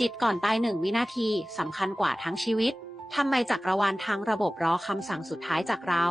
จิตก่อนตายหนึ่งวินาทีสำคัญกว่าทั้งชีวิตทำไมจักรวาลทั้งระบบรอคำสั่งสุดท้ายจากเรา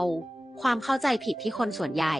ความเข้าใจผิดที่คนส่วนใหญ่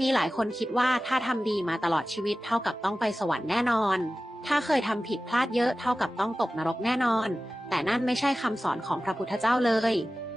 มีหลายคนคิดว่าถ้าทำดีมาตลอดชีวิตเท่ากับต้องไปสวรรค์แน่นอน ถ้าเคยทำผิดพลาดเยอะเท่ากับต้องตกนรกแน่นอน แต่นั่นไม่ใช่คำสอนของพระพุทธเจ้าเลย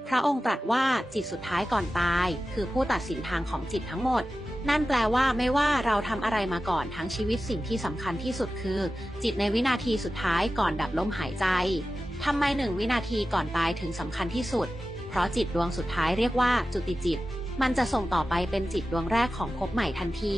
พระองค์ตรัสว่าจิตสุดท้ายก่อนตาย คือผู้ตัดสินทางของจิตทั้งหมด นั่นแปลว่าไม่ว่าเราทำอะไรมาก่อนทั้งชีวิตสิ่งที่สำคัญที่สุดคือ จิตในวินาทีสุดท้ายก่อนดับลมหายใจทำไมหนึ่งวินาทีก่อนตายถึงสำคัญที่สุด เพราะจิตดวงสุดท้ายเรียกว่าจุติจิต มันจะส่งต่อไปเป็นจิตดวงแรกของภพใหม่ทันที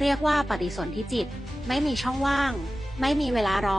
เรียกว่าปฏิสนธิจิต ไม่มีช่องว่าง ไม่มีเวลารอ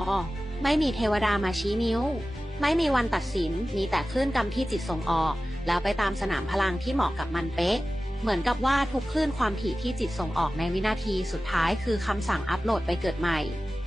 ไม่มีเทวดามาชี้นิ้ว ไม่มีวันตัดสิน มีแต่คลื่นกรรมที่จิตส่งออก แล้วไปตามสนามพลังที่เหมาะกับมันเป๊ะ เหมือนกับว่าทุกคลื่นความถี่ที่จิตส่งออกในวินาทีสุดท้ายคือคำสั่งอัปโหลดไปเกิดใหม่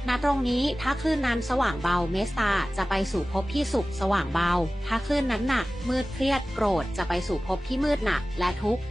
ณตรงนี้ถ้าคลื่นนั้นสว่างเบาเมสตาจะไปสู่ภพที่สุขสว่างเบา ถ้าคลื่นนั้นหนัก มืดเครียดโกรธจะไปสู่ภพที่มืดหนักและทุกข์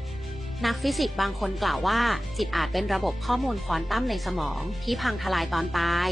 นักฟิสิกส์บางคนกล่าวว่า จิตอาจเป็นระบบข้อมูลควอนตัมในสมอง ที่พังทลายตอนตาย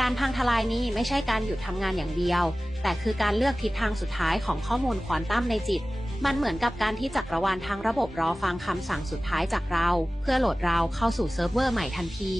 การพังทลายนี้ไม่ใช่การหยุดทำงานอย่างเดียว แต่คือการเลือกทิศทางสุดท้ายของข้อมูลควอนตัมในจิต มันเหมือนกับการที่จักรวาลทางระบบรอฟังคำสั่งสุดท้ายจากเรา เพื่อโหลดเราเข้าสู่เซิร์ฟเวอร์ใหม่ทันที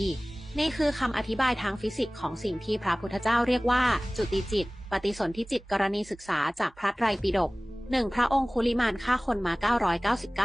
นี่คือคำอธิบายทางฟิสิกส์ของสิ่งที่พระพุทธเจ้าเรียกว่า จุติจิต ปฏิสนธิจิตกรณีศึกษาจากพระไตรปิฎกหนึ่งพระองค์คุลิมานฆ่าคนมา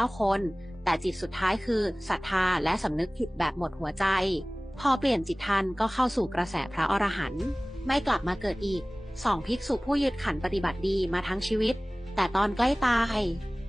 999 คน แต่จิตสุดท้ายคือศรัทธาและสำนึกผิดแบบหมดหัวใจ พอเปลี่ยนจิตทันก็เข้าสู่กระแสพระอรหันต์ไม่กลับมาเกิดอีกสองภิกษุผู้ยึดขันปฏิบัติดีมาทั้งชีวิต แต่ตอนใกล้ตาย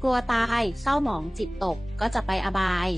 กลัวตายเศร้าหมองจิตตกก็จะไปอบาย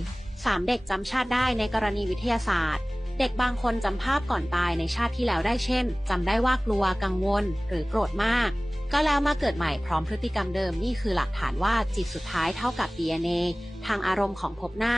สามเด็กจำชาติได้ในกรณีวิทยาศาสตร์ เด็กบางคนจำภาพก่อนตายในชาติที่แล้วได้เช่นจำได้ว่ากลัวกังวล หรือโกรธมาก ก็แล้วมาเกิดใหม่พร้อมพฤติกรรมเดิมนี่คือหลักฐานว่าจิตสุดท้ายเท่ากับ DNA ทางอารมณ์ของภพหน้า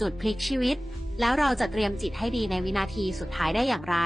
จุดพลิกชีวิต แล้วเราจะเตรียมจิตให้ดีในวินาทีสุดท้ายได้อย่างไร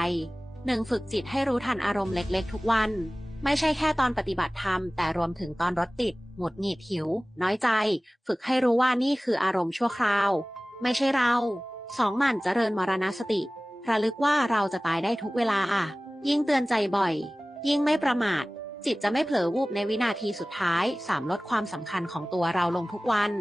หนึ่งฝึกจิตให้รู้ทันอารมณ์เล็ก ๆ ทุกวัน ไม่ใช่แค่ตอนปฏิบัติธรรม แต่รวมถึงตอนรถติด หงุดหงิดหิว น้อยใจ ฝึกให้รู้ว่านี่คืออารมณ์ชั่วคราว ไม่ใช่เราสองหมั่นเจริญมรณสติ ระลึกว่าเราจะตายได้ทุกเวลาอะยิ่งเตือนใจบ่อย ยิ่งไม่ประมาท จิตจะไม่เผลอวูบในวินาทีสุดท้ายสามลดความสำคัญของตัวเราลงทุกวัน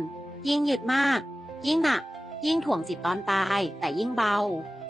ยิ่งหยุดมาก ยิ่งหนัก ยิ่งถ่วงจิตตอนตาย แต่ยิ่งเบา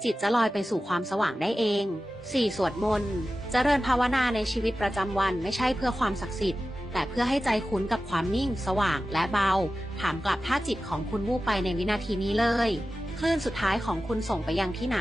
จิตจะลอยไปสู่ความสว่างได้เอง 4. สวดมนต์เจริญภาวนาในชีวิตประจำวันไม่ใช่เพื่อความศักดิ์สิทธิ์ แต่เพื่อให้ใจคุ้นกับความนิ่ง สว่างและเบา ถามกลับถ้าจิตของคุณวูบไปในวินาทีนี้เลย คลื่นสุดท้ายของคุณส่งไปยังที่ไหน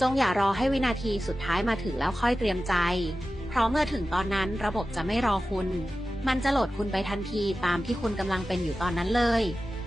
จงอย่ารอให้วินาทีสุดท้ายมาถึงแล้วค่อยเตรียมใจ เพราะเมื่อถึงตอนนั้นระบบจะไม่รอคุณ มันจะโหลดคุณไปทันทีตามที่คุณกำลังเป็นอยู่ตอนนั้นเลย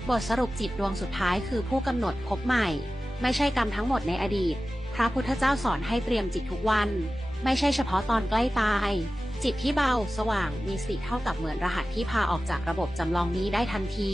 บทสรุปจิตดวงสุดท้ายคือผู้กำหนดพบใหม่ ไม่ใช่กรรมทั้งหมดในอดีต พระพุทธเจ้าสอนให้เตรียมจิตทุกวัน ไม่ใช่เฉพาะตอนใกล้ตาย จิตที่เบา สว่าง มีสติเท่ากับเหมือนรหัสที่พาออกจากระบบจำลองนี้ได้ทันที